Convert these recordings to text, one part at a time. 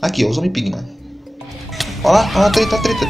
Aqui, ó, o Zombie Pigman. Olha lá, olha a treta, a treta.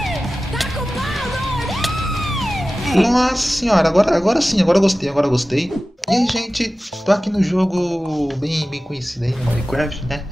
Nossa senhora, agora, agora sim, agora gostei, agora gostei. E aí, gente, tô aqui no jogo bem, bem conhecido aí, no Minecraft, né?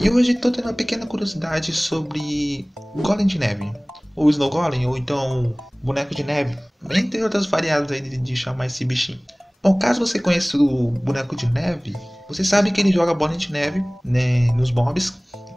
E hoje tô tendo uma pequena curiosidade sobre Golem de Neve. Ou Snow Golem, ou então Boneco de Neve. Entre outras variadas aí de, de chamar esse bichinho. Bom, caso você conheça o Boneco de Neve, você sabe que ele joga bola de neve né, nos mobs,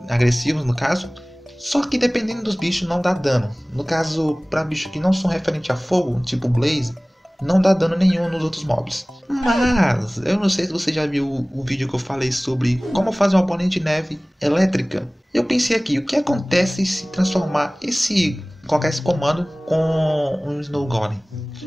agressivos no caso. Só que dependendo dos bichos não dá dano. No caso, para bichos que não são referentes a fogo, tipo Blaze, não dá dano nenhum nos outros mobs. Mas, eu não sei se você já viu o, vídeo que eu falei sobre como fazer uma bolinha de neve elétrica. Eu pensei aqui, o que acontece se transformar esse colocar esse comando com um Snow Golem.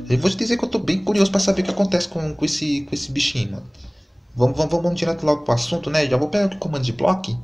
Eu vou te dizer que eu tô bem curioso para saber o que acontece com, com, esse, com esse bichinho, mano. Vamos, vamos, vamos direto logo pro assunto, né? Já vou pegar o comando de block.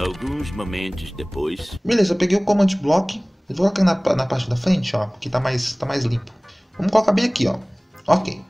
Alguns momentos depois. Beleza, eu peguei o command block. Eu vou colocar na, na parte da frente, ó, que tá mais, tá mais limpo. Vamos colocar bem aqui, ó. Ok.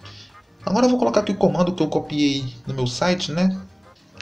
Agora eu vou colocar aqui o comando que eu copiei no meu site, né?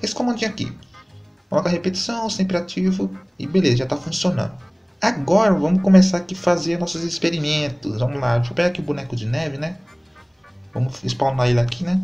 Esse comandinho aqui. Coloca repetição, sempre ativo. E beleza, já tá funcionando. Agora vamos começar aqui a fazer nossos experimentos. Vamos lá, deixa eu pegar aqui o boneco de neve, né? Vamos spawnar ele aqui, né?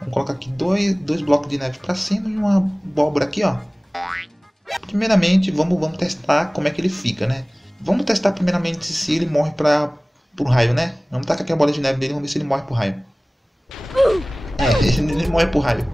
Vamos colocar aqui dois, dois blocos de neve para cima e uma abóbora aqui, ó. Primeiramente, vamos, vamos testar como é que ele fica, né? Vamos testar primeiramente se ele morre para por raio, né? Vamos tacar aqui a bola de neve dele, vamos ver se ele morre por raio. É, ele, morre por raio.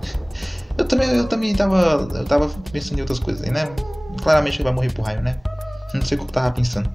Eu também, eu também tava, eu tava pensando em outras coisas aí, né? Claramente ele vai morrer por raio, né? Não sei o que eu tava pensando.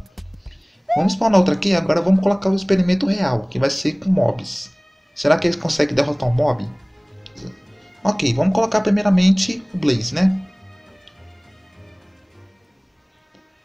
Vamos spawnar outra aqui, agora vamos colocar o experimento real, que vai ser com mobs. Será que eles conseguem derrotar um mob? Ok, vamos colocar primeiramente o Blaze, né?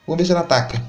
Vamos ver se ele ataca.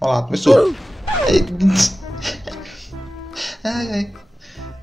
Olha lá, começou. Ai, ai.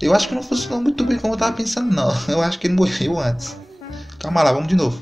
Eu acho que não funcionou muito bem como eu tava pensando, não. Eu acho que ele morreu antes. Calma lá, vamos de novo.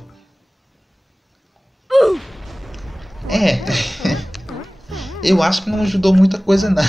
É. Eu acho que não ajudou muita coisa, não.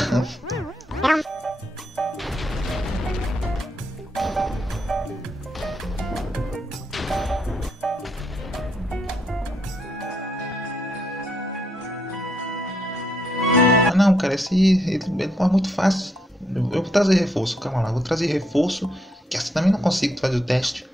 Não, cara, esse ele, ele é muito fácil. Eu, eu vou trazer reforço, calma lá, vou trazer reforço, que assim também não consigo fazer o teste.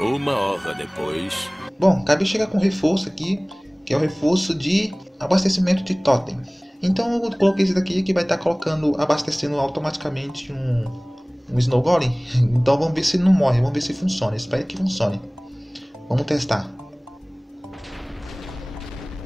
Uma hora depois. Bom, acabei de chegar com reforço aqui, que é o reforço de abastecimento de totem. Então eu coloquei esse daqui que vai estar colocando, abastecendo automaticamente um, um Snow Golem. Então vamos ver se ele não morre, vamos ver se funciona. Espero que funcione. Vamos testar.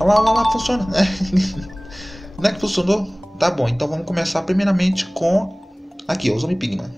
Olha lá, olha lá, funciona. não é que funcionou? Tá bom, então vamos começar primeiramente com... Aqui, o Zombie Pigman.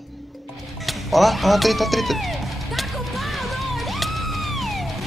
Olha lá, olha a treta, a treta.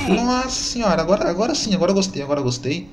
Nossa senhora, agora, agora sim, agora gostei, agora gostei.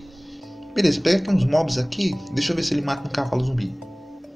Beleza, pega aqui uns mobs aqui. Deixa eu ver se ele mata um cavalo zumbi.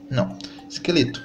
Não. Esqueleto.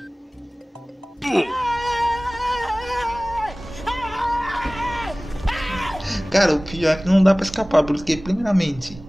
Cara, o pior é que não dá pra escapar, porque primeiramente,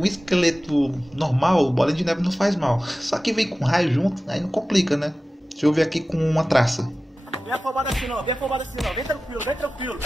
um esqueleto normal, bola de neve não faz mal. Só que vem com raio junto, aí não complica, né? Deixa eu ver aqui com uma traça. Vem afobado assim não, vem afobado assim não, vem tranquilo, vem tranquilo.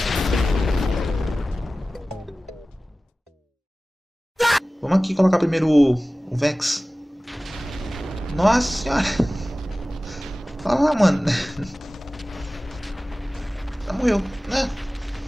Vamos aqui colocar primeiro o, o Vex. Nossa senhora. Olha lá, mano. Já morreu. né?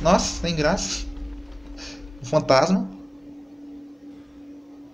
Nossa, sem graça. O fantasma.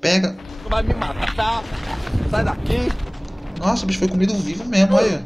Pega. Tu vai me matar, sai daqui. Nossa, o bicho foi comido vivo mesmo, olha.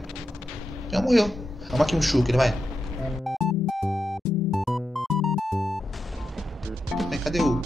Já morreu. Vamos aqui um Shulker, vai. Vem, cadê o...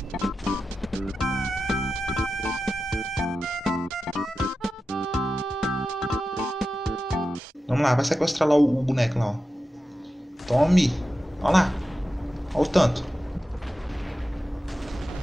Vamos lá, vai sequestrar lá o, o boneco lá, ó. Tome! Olha lá! Olha o tanto.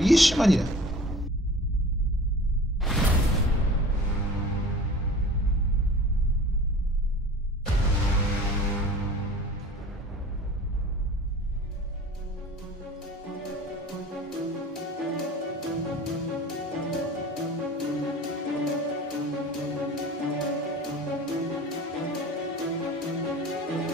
Vixe, Maria!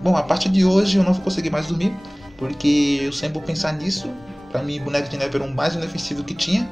Bom, a partir de hoje eu não vou conseguir mais dormir, porque eu sempre vou pensar nisso. Pra mim, boneco de neve era o mais inofensivo que tinha.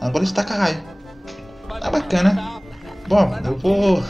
Agora taca raio. Tá bacana. Bom, eu vou.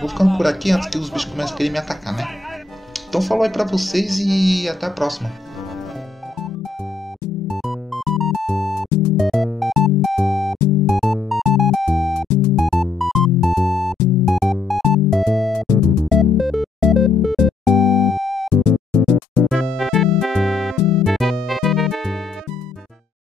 Vou ficando por aqui antes que os bichos comecem a querer me atacar, né? Então falou aí pra vocês e até a próxima.